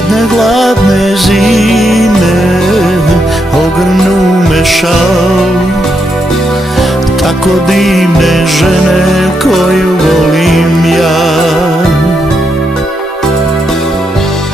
Jedne gladne zime ogrnu me šal. Tako divne žene koju volim ja.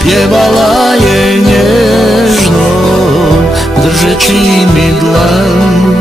Pjevala je nježno držeći mi dlan.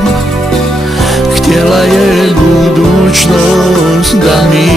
Htjela je budućnost da mi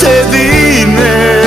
te dine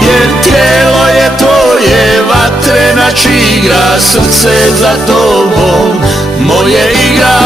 Jer tijelo je tvoje vatrena čigra Srce za tobom. Moje igra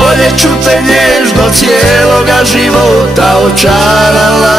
Voljeću te nježno cijeloga života Očarala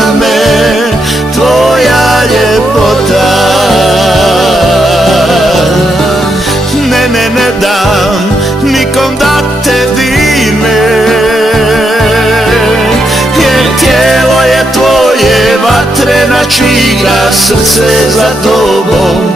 vatrena čigra Srce za tobom.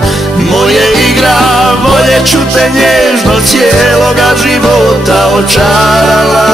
Moje igra Voljeću te nježno cijeloga života Očarala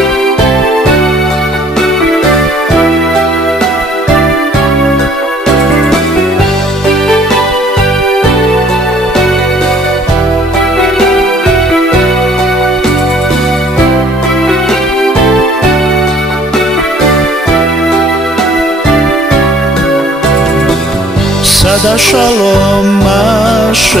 Sada šalom mašem,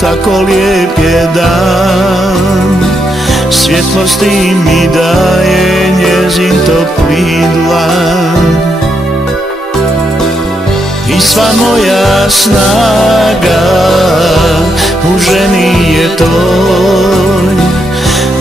tako lijep je dan. Svjetlosti mi daje njezin topli dlan. I sva moja snaga u ženi je toj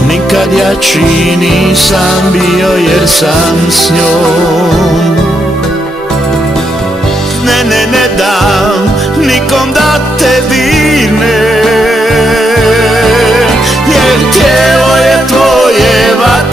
Nikad jači nisam bio jer sam s njom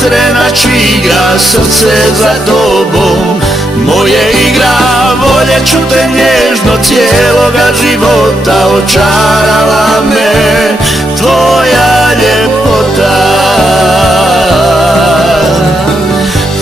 tvoje vatrena čigra Srce za tobom. Moje igra Voljeću te nježno cijeloga života Očarala me tvoja ljepota.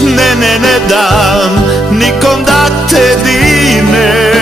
Ne, ne, ne dam nikom da te dine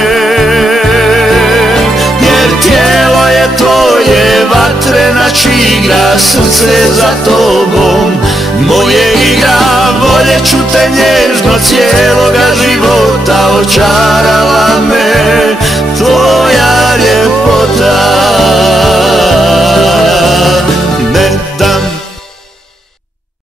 Jer tijelo je tvoje vatrena čigra Srce za tobom moje igra Voljeću te nježno cijeloga života Očarala me tvoja